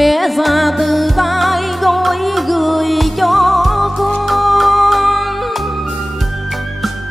mẹ già từ tay gói gửi cho con.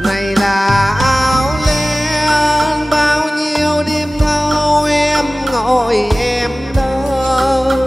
Này là áo len, bao nhiêu đêm thâu em ngồi em thơ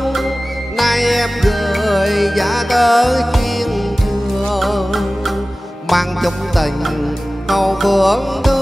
nay em gửi giá tới chuyên trường mang chung tình hầu phượng thương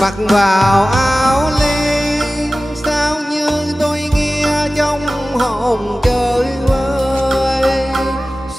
mặc vào áo len, sao như tôi nghe trong hồn chơi vơi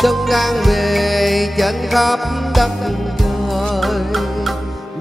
xuân đang về trên khắp đất trời,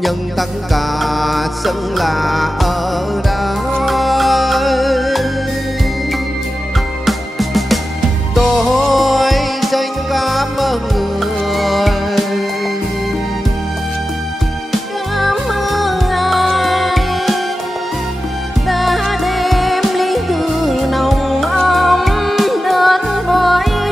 nhưng tất cả xuân là ở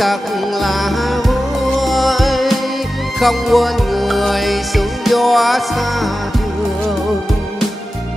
thật là vui không quên người xuống gió xa thương,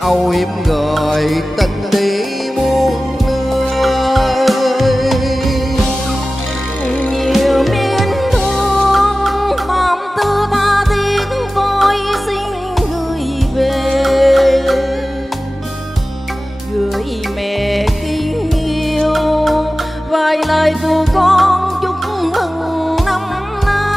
âu yếm người tình đi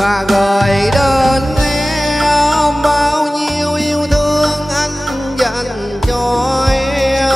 và gửi đến em bao nhiêu yêu thương anh dành cho em.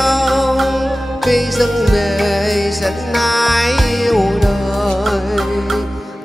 Khi xuân về sinh ai yêu đời,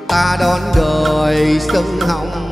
ta đón đời xuân hồng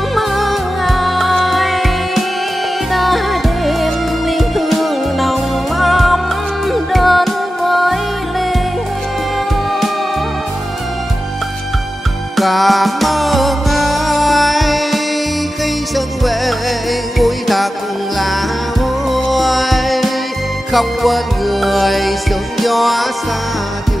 không quên người sương gió xa trường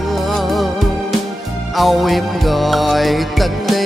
âu yếm gọi tình đi.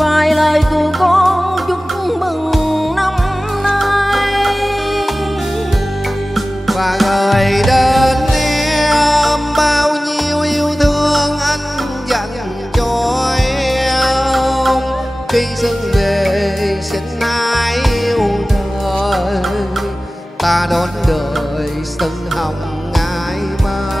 hồng ngày mai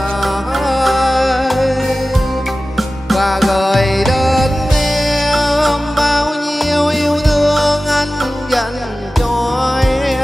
và gửi đến em bao nhiêu yêu thương anh dành cho em.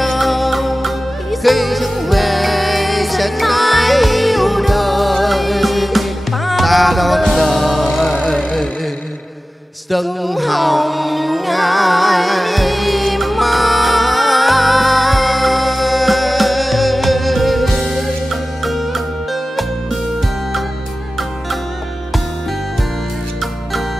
Khi xuân về sẽ nói yêu đời, ta đón đợi xuân hồng